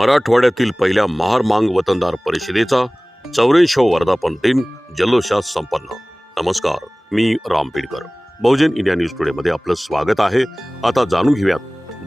मराठवाड्यातील पहिल्या महार मांग वतनदार परिषदेचा चौऱ्याऐंशी वर्धापन दिन जल्लोषात संपन्न. नमस्कार मी राम पेडकर. बहुजन इंडिया न्यूज टुडेमध्ये आपलं स्वागत आहे. आता जाणून घेऊयात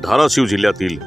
धाराशिव जिल्ह्यातील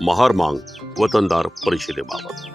महार मांग वतनदार परिषदेबाबत.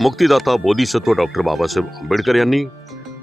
मुक्तिदाता बोधिसत्व डॉक्टर बाबासाहेब आंबेडकर यांनी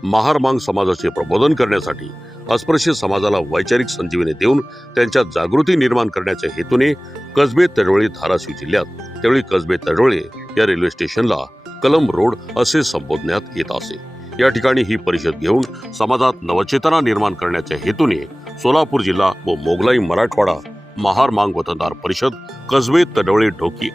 महारमांग समाजाचे प्रबोधन करण्यासाठी अस्पृश्य समाजाला वैचारिक संजीवनी देऊन त्यांच्यात जागृती निर्माण करण्याच्या हेतूने कसबे तडोळे धाराशिव जिल्ह्यात त्यावेळी कसबे तडोळे या रेल्वे स्टेशनला कलम रोड असे संबोधण्यात येत असे. या ठिकाणी ही परिषद घेऊन समाजात नवचेतना निर्माण करण्याच्या हेतूने सोलापूर जिल्हा व मोगलाई मराठवाडा महार मांग वतनदार परिषद कसबे तडवळे ढोकी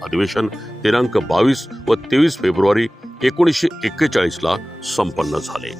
अधिवेशन दिनांक बावीस व तेवीस फेब्रुवारी एकोणीसशे एक्केचाळीसला संपन्न झाले.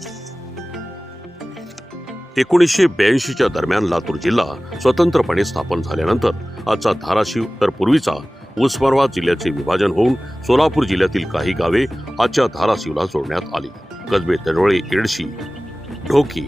एकोणीसशे ब्याऐंशीच्या दरम्यान लातूर जिल्हा स्वतंत्रपणे स्थापन झाल्यानंतर आजचा धाराशिव तर पूर्वीचा उस्मानाबाद जिल्ह्याचे विभाजन होऊन सोलापूर जिल्ह्यातील काही गावे आजच्या धाराशिवला जोडण्यात आली. कसबे तडवळे येडशी ढोकी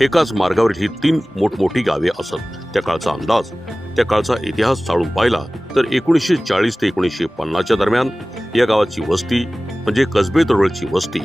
एकाच मार्गावर ही तीन मोठमोठी गावे असत. त्या काळचा अंदाज त्या काळचा इतिहास चाळून पाहिला तर एकोणीसशे चाळीस ते एकोणीसशे पन्नासच्या दरम्यान या गावाची वस्ती म्हणजे कसबे वस्ती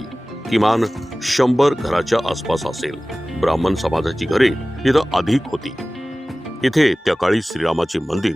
किमान शंभर घराच्या आसपास असेल. ब्राह्मण समाजाची घरे इथं अधिक होती. इथे त्या काळी श्रीरामाचे मंदिर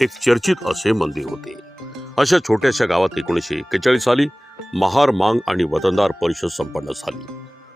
एक चर्चित असे मंदिर होते. अशा छोट्याशा गावात एकोणीसशे एक्केचाळीस साली महार मांग आणि वतनदार परिषद संपन्न झाली.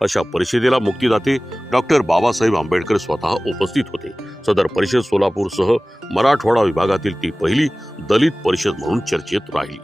अशा परिषदेला मुक्तीदाते डॉक्टर बाबासाहेब आंबेडकर स्वतः उपस्थित होते. सदर परिषद सोलापूरसह मराठवाडा विभागातील ती पहिली दलित परिषद म्हणून चर्चेत राहिली.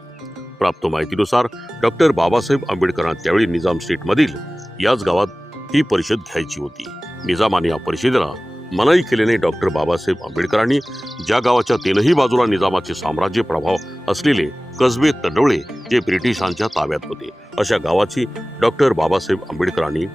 प्राप्त माहितीनुसार डॉक्टर बाबासाहेब आंबेडकरांना त्यावेळी निजाम स्ट्रीटमधील याच गावात ही परिषद घ्यायची होती. निजामाने या परिषदेला मनाई केल्याने डॉक्टर बाबासाहेब आंबेडकरांनी ज्या गावाच्या तीनही बाजूला निजामाचे साम्राज्य प्रभाव असलेले कसबे तडवळे जे ब्रिटिशांच्या ताब्यात होते अशा गावाची डॉक्टर बाबासाहेब आंबेडकरांनी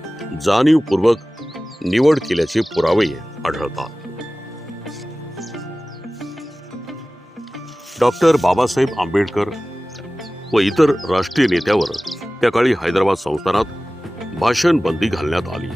जाणीवपूर्वक निवड केल्याचे पुरावे आढळतात. डॉक्टर बाबासाहेब आंबेडकर व इतर राष्ट्रीय नेत्यावर त्या काळी हैदराबाद संस्थानात भाषण बंदी घालण्यात आली.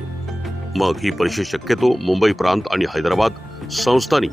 मग ही परिषद शक्यतो मुंबई प्रांत आणि हैदराबाद संस्थानी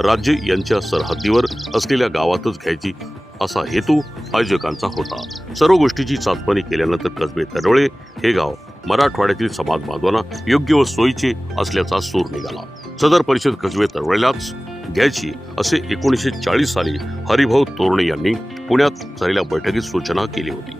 राज्य यांच्या सरहद्दीवर असलेल्या गावातच घ्यायची असा हेतू आयोजकांचा होता. सर्व गोष्टीची चाचपणी केल्यानंतर कसबे तडोळे हे गाव मराठवाड्यातील समाज बांधवांना योग्य व सोयीचे असल्याचा सूर निघाला. सदर परिषद कसबे तडोळ्यालाच घ्यायची असे एकोणीसशे चाळीस साली हरिभाऊ तोरणे यांनी पुण्यात झालेल्या बैठकीत सूचना केली होती.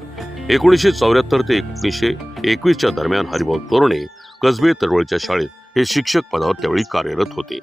एकोणीसशे चौऱ्याहत्तर ते एकोणीसशे एकवीसच्या दरम्यान हरिभाऊ तोरणे कसबे तडवळच्या शाळेत हे शिक्षक पदावर त्यावेळी कार्यरत होते.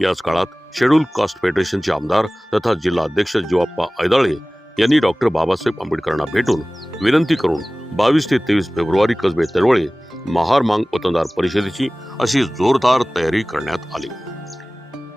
याच काळात शेड्यूल कास्ट फेडरेशनचे आमदार तथा जिल्हा अध्यक्ष जीवाप्पा ऐदाळे यांनी डॉक्टर बाबासाहेब आंबेडकरांना भेटून विनंती करून बावीस ते तेवीस फेब्रुवारी कसबे तळवळे महार मांग वतनदार परिषदेची अशी जोरदार तयारी करण्यात आली.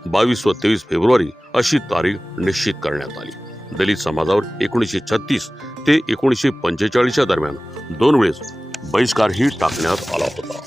बावीस व तेवीस फेब्रुवारी अशी तारीख निश्चित करण्यात आली. दलित समाजावर एकोणीसशे छत्तीस ते एकोणीसशे पंचेचाळीसच्या दरम्यान दोन वेळेस बहिष्कारही टाकण्यात आला होता.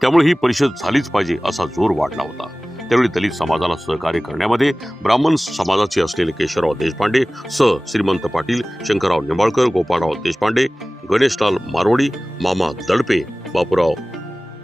त्यामुळे ही परिषद झालीच पाहिजे असा जोर वाढला होता. त्यावेळी दलित समाजाला सहकार्य करण्यामध्ये ब्राह्मण समाजाचे असलेले केशवराव देशपांडे स. श्रीमंत पाटील शंकरराव निंबाळकर गोपाळराव देशपांडे गणेशलाल मारोडी मामा दडपे बापूराव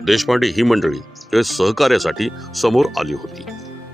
देशपांडे ही मंडळी सहकार्यासाठी समोर आली होती.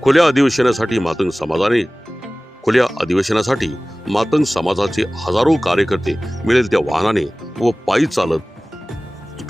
खुल्या अधिवेशनासाठी मातंग समाजाने खुल्या अधिवेशनासाठी मातंग समाजाचे हजारो कार्यकर्ते मिळेल त्या वाहनाने व पायी चालत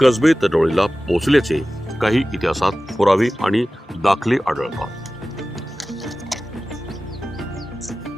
कसबे तडोळीला पोहोचल्याचे काही इतिहासात पुरावे आणि दाखले आढळतात.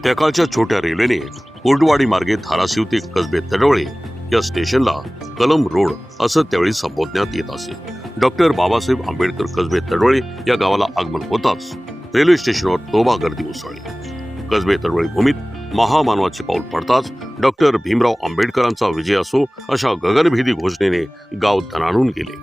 त्या काळच्या छोट्या रेल्वेने कोर्डवाडी मार्गे धाराशिव ते कसबे तडवळे या स्टेशनला कलम रोड असं त्यावेळी संबोधण्यात येत असे. डॉक्टर बाबासाहेब आंबेडकर कसबे तडवळे या गावाला आगमन होताच रेल्वे स्टेशनवर तोबा गर्दी उसळली कसबे तडवळी भूमीत महामानवाचे पाऊल पडताच डॉक्टर भीमराव आंबेडकरांचा विजय असो अशा गगनभेदी घोषणेने गाव धनानून गेले.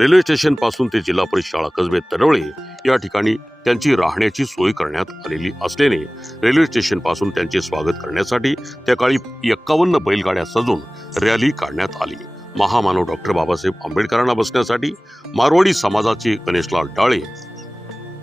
रेल्वे स्टेशनपासून ते जिल्हा परिषद शाळा कसबे तडवळे या ठिकाणी त्यांची राहण्याची सोय करण्यात आलेली असल्याने रेल्वे स्टेशनपासून त्यांचे स्वागत करण्यासाठी त्या काळी एक्कावन्न बैलगाड्या सजून रॅली काढण्यात आली. महामानव डॉक्टर बाबासाहेब आंबेडकरांना बसण्यासाठी मारवाडी समाजाचे गणेशलाल डाळे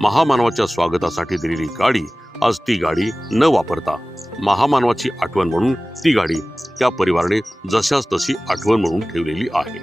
महामानवाच्या स्वागतासाठी दिलेली गाडी आज ती गाडी न वापरता महामानवाची आठवण म्हणून ती गाडी त्या परिवाराने जशाच तशी आठवण म्हणून ठेवलेली आहे.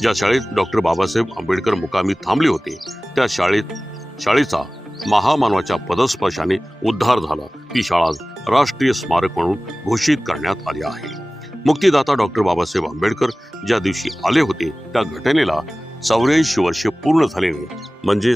ज्या शाळेत डॉक्टर बाबासाहेब आंबेडकर मुकामी थांबले होते त्या शाळेत शाळेचा महामानवाच्या पदस्पर्शाने उद्धार झाला. ती शाळा राष्ट्रीय स्मारक म्हणून घोषित करण्यात आली आहे. मुक्तीदाता डॉक्टर बाबासाहेब आंबेडकर ज्या दिवशी आले होते त्या घटनेला चौऱ्याऐंशी वर्षे पूर्ण झालेले म्हणजे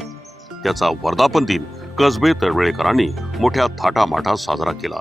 त्याचा वर्धापन दिन कसबे तळवळेकरांनी मोठ्या थाटामाटात साजरा केला.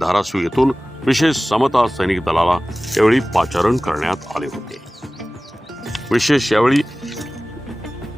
धाराशिव येथून विशेष समता सैनिक दलाला यावेळी पाचारण करण्यात आले होते. विशेष यावेळी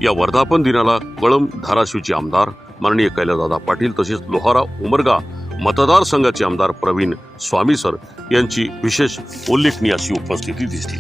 या वर्धापन दिनाला कळंब धाराशिवचे आमदार माननीय कैलासदादा पाटील तसेच लोहारा उमरगा मतदारसंघाचे आमदार प्रवीण स्वामी सर यांची विशेष उल्लेखनीय अशी उपस्थिती दिसली.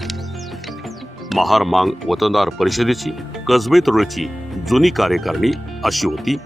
महार मांग वतनदार परिषदेची कसबे तरुळची जुनी कार्यकारिणी अशी होती.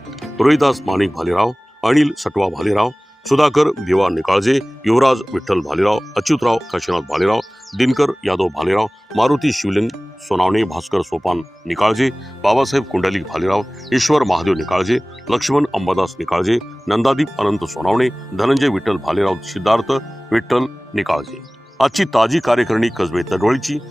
रोहिदास माणिक भालेराव अनिल सटवा भालेराव सुधाकर दिवा निकाळजे युवराज विठ्ठल भालेराव अच्युतराव काशीनाथ भालेराव दिनकर यादव भालेराव मारुती शिवलिंग सोनावणे भास्कर सोपान निकाळजे बाबासाहेब कुंडलिक भालेराव ईश्वर महादेव निकाळजे लक्ष्मण अंबादास निकाळजे नंदादीप अनंत सोनावणे धनंजय विठ्ठल भालेराव सिद्धार्थ विठ्ठल निकाळजे. आजची ताजी कार्यकारिणी कसबे तडवळीची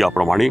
याप्रमाणे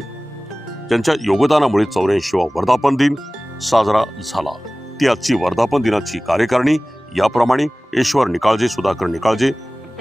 त्यांच्या योगदानामुळे चौऱ्याऐंशीवा वर्धापन दिन साजरा झाला. ती आजची वर्धापन दिनाची कार्यकारिणी याप्रमाणे ईश्वर निकाळजे सुधाकर निकाळजे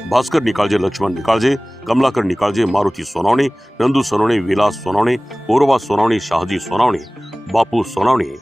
भास्कर निकाळजे लक्ष्मण निकाळजे कमलाकर निकाळजे मारुती सोनावणे नंदू सोनवणे विलास सोनावणे पौरवा सोनावणे शहाजी सोनावणे बापू सोनावणे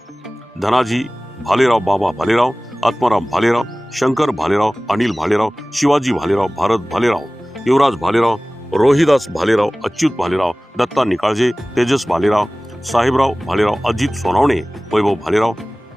धनाजी भालेराव बाबा भालेराव आत्माराम भालेराव शंकर भालेराव अनिल भालेराव शिवाजी भालेराव भारत भालेराव युवराज भालेराव रोहिदास भालेराव अच्युत भालेराव दत्ता निकाळजे तेजस भालेराव साहेबराव भालेराव अजित सोनावणे वैभव भालेराव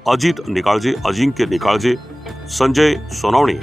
अजित निकाळजे अजिंक्य निकाळजे संजय सोनावणे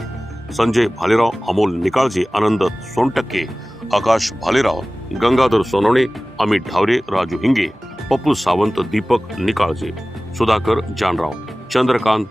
संजय भालेराव अमोल निकाळजे आनंद सोनटक्के आकाश भालेराव गंगाधर सोनवणे अमित ढावरे राजू हिंगे पप्पू सावंत दीपक निकाळजे सुधाकर जानराव चंद्रकांत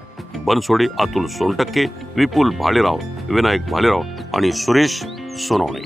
बनसोडे अतुल सोनटक्के विपुल भालेराव विनायक भालेराव आणि सुरेश सोनवणे.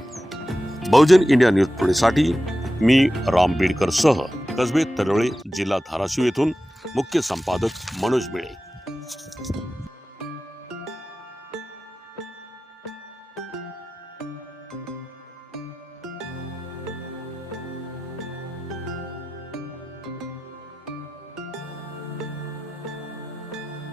बहुजन इंडिया न्यूज पुणेसाठी मी राम बीडकर सह कसबे तडवळे जिल्हा धाराशिव येथून मुख्य संपादक मनोज मिळे.